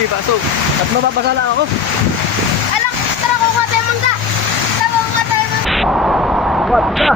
At mababasa lang ako. Alam, tara kukuha tayo mangga. Tara kukuha tayo mangga. What the?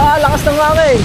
Ah, lakas ng hangin.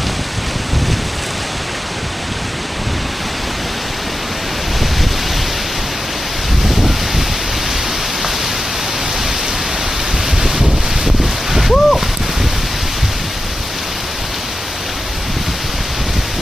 Woo!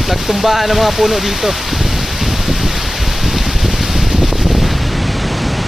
Nagtumbahan ng mga puno dito.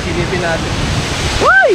Silipin natin. Uy!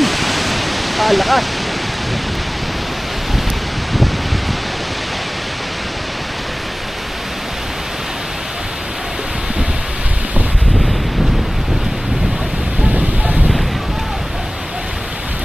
Ah, lakas.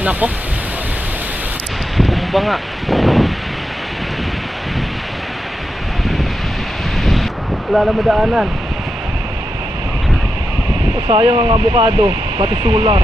Nako. Tumba Wala na madaanan. Oh, sayang ang abukado, pati solar.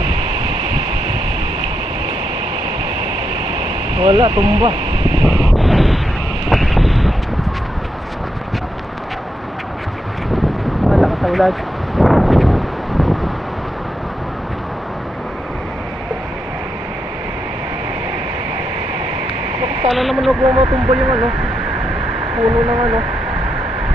Wala, tumba. Malakas ang. Naku, Sana naman huwag mo matumba yung ano, puno ng ano,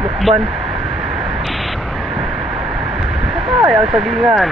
mukban. Ay, ang sagingan.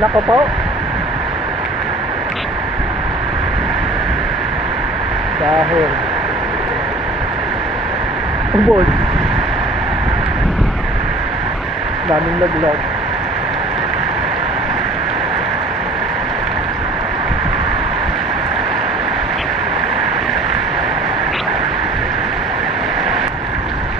Nako po. Dahil. Ubod. Daming naglag.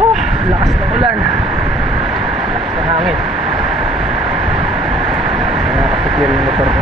Oh, lakas ng ulan. Lakas ng hangin. Nakakapikil yung motor ko.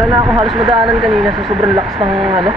Wala na ako halos madaanan kanina sa sobrang lakas ng ano.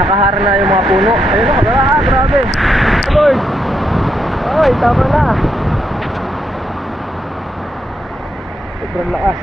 Nakahara na yung mga puno. Ayun ako, ah, grabe. Lord. Ay, tama na. Sobrang lakas.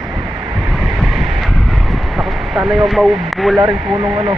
Sana yung mawala rin punong ano.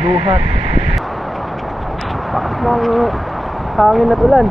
Duhat. Lakas ng hangin at ulan.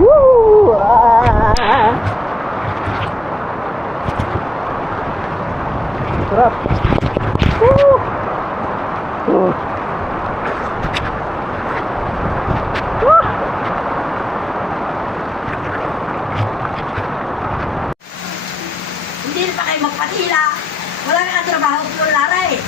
Woo! Ah! Sarap. Woo! Oh. Ah! Hindi na pa kayo magpatila. Wala na katrabaho po laray.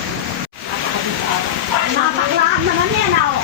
Napaklaan naman yan ako.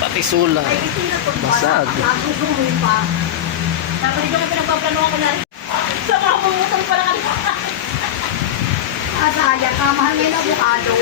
Pati. Ay, kasi na po. Basag. Tapos dito kayo pinagpaplano ko na. Sa mga pumutang pa Kasaya, kamahan ngayon avocado.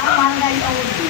Ang manday oil.